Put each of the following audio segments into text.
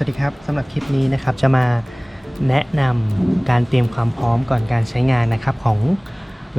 สวัสดีครับสำหรับคลิปนี้นะครับจะมาแนะนำการเตรียมความพร้อมก่อนการใช้งานนะครับของ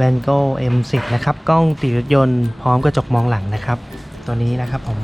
v a n g o M10 นะครับกล้องติดรถยนต์พร้อมกระจกมองหลังนะครับ ตัวนี้นะครับผม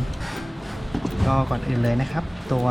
ก็ก่อนอื่นเลยนะครับ ตัว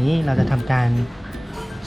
นี้เราจะทำการ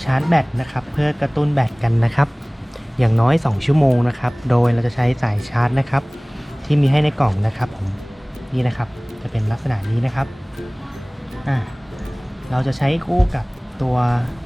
ชาร์จแบตนะครับ เพื่อกระตุ้นแบตกันนะครับ อย่างน้อย 2 ชั่วโมงนะครับ โดยเราจะใช้สายชาร์จนะครับ ที่มีให้ในกล่องนะครับผมนี่นะครับจะเป็นลักษณะนี้นะครับอ่า เราจะใช้คู่กับตัว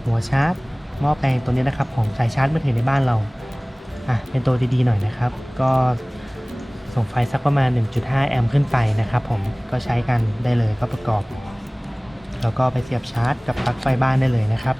หัวชาร์จหม้อแปลงตัวนี้นะครับ ของสายชาร์จมือถือในบ้านเราอะเป็นตัวดีๆหน่อยนะครับ ก็ส่งไฟสักประมาณ 1.5 แอมป์ขึ้นไปนะครับผมก็ใช้กันได้เลยก็ประกอบ แล้วก็ไปเสียบชาร์จกับปลั๊กไฟบ้านได้เลยนะครับ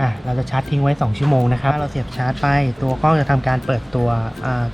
อะเราจะชาร์จทิ้งไว้ 2 ชั่วโมงนะครับถ้าเราเสียบชาร์จไปตัวกล้องจะทำการเปิดตัว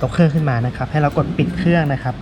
ตัวเครื่องขึ้นมานะครับ ให้เรากดปิดเครื่องนะครับ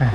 อะ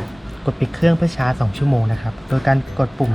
กดปิดเครื่องเพื่อชาร์จ 2 ชั่วโมงนะครับ โดยการกดปุ่ม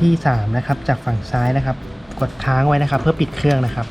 ที่3นะครับจากฝั่งซ้ายนะครับ กดค้างไว้นะครับ เพื่อปิดเครื่องนะครับ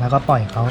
แล้วก็ปล่อยเขา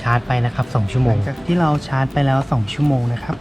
ชาร์จไปนะครับ 2 ชั่วโมง จากที่เราชาร์จไปแล้ว 2 ชั่วโมงนะครับ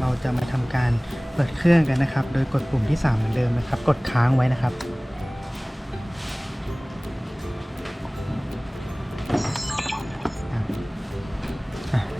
เราจะมาทำการเปิดเครื่องกันนะครับ โดยกดปุ่มที่3เหมือนเดิมนะครับ กดค้างไว้นะครับ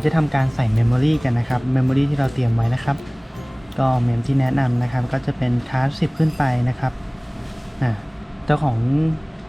จะทำการใส่เมมโมรีกันนะครับเมมโมรีที่เราเตรียมไว้นะครับ ก็เมมที่แนะนำนะครับ ก็จะเป็นคาร์ดสิบขึ้นไปนะครับอะเจ้าของ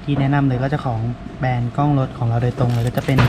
ที่แนะนำเลยก็จะของแบรนด์กล้องรถของเราโดยตรงเลยก็จะเป็น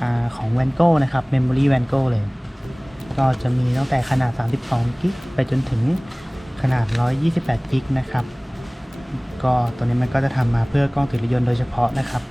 อของ v a n g o นะครับ Memory v a n g o เลย ก็จะมีตั้งแต่ขนาด 32กิกไปจนถึงขนาด 128กิกนะครับ ก็ตัวนี้มันก็จะทำมาเพื่อกล้องติดรถยนต์โดยเฉพาะนะครับ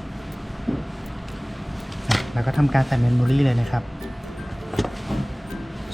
แล้วก็ทำการใส่เมมโมรีเลยนะครับ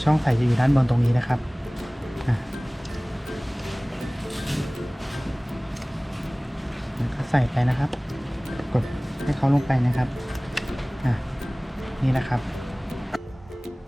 ช่องใส่จะอยู่ด้านบนตรงนี้นะครับแล้วก็ใส่ไปนะครับ กดให้เขาลงไปนะครับนี่นะครับ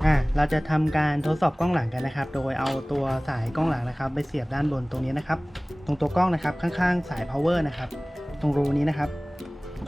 อะเราจะทำการทดสอบกล้องหลังกันนะครับ โดยเอาตัวสายกล้องหลังนะครับ ไปเสียบด้านบนตรงนี้นะครับ ตรงตัวกล้องนะครับข้างๆ สาย power นะครับ ตรงรูนี้นะครับ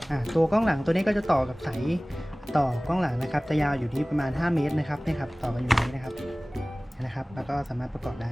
อะตัวกล้องหลังตัวนี้ก็จะต่อกับสาย ต่อกล้องหลังนะครับ จะยาวอยู่ที่ประมาณ 5 เมตรนะครับนี่ครับต่อกันอยู่อย่างนี้นะครับนะครับ แล้วก็สามารถประกอบได้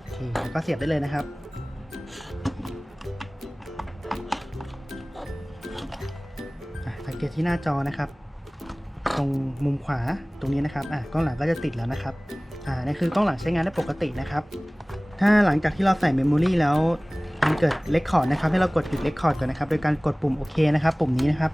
โอเคแล้วก็เสียบได้เลยนะครับสังเกตที่หน้าจอนะครับตรงมุมขวาตรงนี้นะครับอะกล้องหลังก็จะติดแล้วนะครับอ่านี่คือกล้องหลังใช้งานได้ปกตินะครับ ถ้าหลังจากที่เราใส่เมมโมรีแล้วมันเกิดเลคคอร์ดนะครับ ให้เรากดหยุดเลคคอร์ดก่อนนะครับ โดยการกดปุ่มโอเคนะครับ ปุ่มนี้นะครับ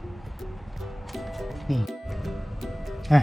นี่อะ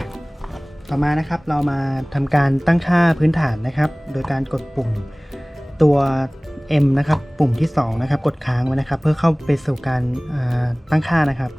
ต่อมานะครับเรามาทำการตั้งค่าพื้นฐานนะครับ โดยการกดปุ่มตัว M นะครับ ปุ่มที่ 2 นะครับ กดค้างไว้นะครับ เพื่อเข้าไปสู่การตั้งค่านะครับ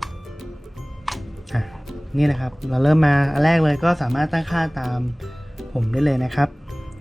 นี่นะครับ เราเริ่มมาอันแรกเลยก็สามารถตั้งค่าตามผมได้เลยนะครับ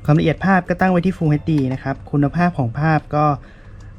ความละเอียดภาพก็ตั้งไว้ที่ Full HD นะครับ คุณภาพของภาพก็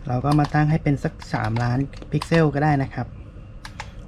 เราก็มาตั้งให้เป็นสัก 3 ล้านพิกเซลก็ได้นะครับ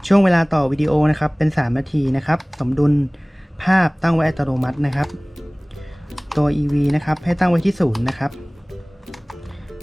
ช่วงเวลาต่อวิดีโอนะครับเป็น 3 นาทีนะครับ สมดุลภาพตั้งไว้อัตโนมัตินะครับ ตัว EV นะครับให้ตั้งไว้ที่ศูนย์นะครับ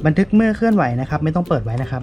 บันทึกเมื่อเคลื่อนไหวนะครับ ไม่ต้องเปิดไว้นะครับ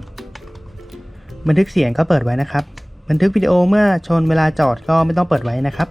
บันทึกเสียงก็เปิดไว้นะครับ บันทึกวิดีโอเมื่อชนเวลาจอดก็ไม่ต้องเปิดไว้นะครับ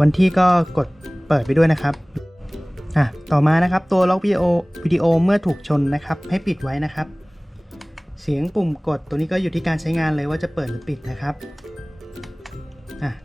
วันที่ก็กดเปิดไปด้วยนะครับอะต่อมานะครับตัวล็อกวิดีโอวิดีโอเมื่อถูกชนนะครับ ให้ปิดไว้นะครับ เสียงปุ่มกดตัวนี้ก็อยู่ที่การใช้งานเลยว่าจะเปิดหรือปิดนะครับ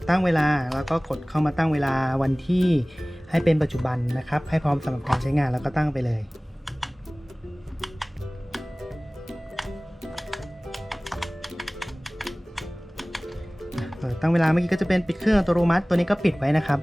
ตั้งเวลาแล้วก็กดเข้ามาตั้งเวลาวันที่ให้เป็นปัจจุบันนะครับ ให้พร้อมสำหรับการใช้งานแล้วก็ตั้งไปเลย ตั้งเวลาเมื่อกี้ก็จะเป็นปิดเครื่องอัตโนมัติตัวนี้ก็ปิดไว้นะครับ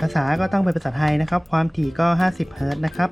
ภาษาก็ตั้งเป็นภาษาไทยนะครับ ความถี่ก็ 50เฮิรตซ์นะครับ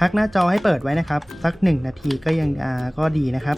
พักหน้าจอให้เปิดไว้นะครับ สัก 1 นาทีก็ยังก็ดีนะครับ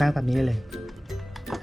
ตั้งแบบนี้ได้เลย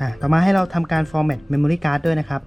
อะต่อมาให้เราทำการ format memory card ด้วยนะครับ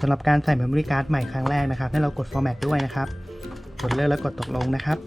สำหรับการใส่ memory card ใหม่ครั้งแรกนะครับ ให้เรากด format ด้วยนะครับ กดเลือกแล้วกดตกลงนะครับ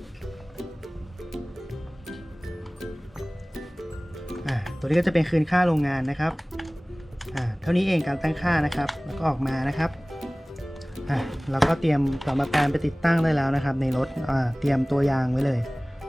อะตัวนี้ก็จะเป็นคืนค่าโรงงานนะครับอ่าเท่านี้เองการตั้งค่านะครับ แล้วก็ออกมานะครับ อะเราก็เตรียมสำหรับการไปติดตั้งได้แล้วนะครับ ในรถอ่าเตรียมตัวยางไว้เลย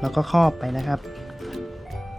แล้วก็ครอบไปนะครับ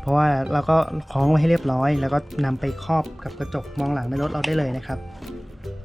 เพราะว่าเราก็คล้องไว้ให้เรียบร้อย แล้วก็นำไปครอบกับกระจกมองหลังในรถเราได้เลยนะครับ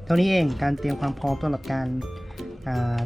เท่านี้เองการเตรียมความพร้อมสำหรับการ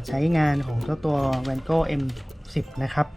ใช้งานของเจ้าตัว v a n g o M10 นะครับ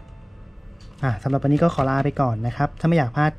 สำหรับวันนี้ก็ขอลาไปก่อนนะครับ ถ้าไม่อยากพลาด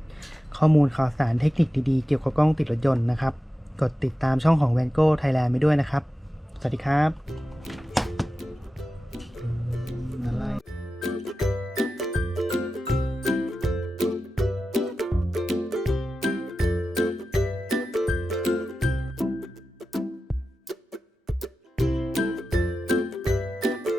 ข้อมูลข่าวสารเทคนิคดีๆ เกี่ยวกับกล้องติดรถยนต์นะครับ กดติดตามช่องของ v a n g o Thailand ไปด้วยนะครับ สวัสดีครับ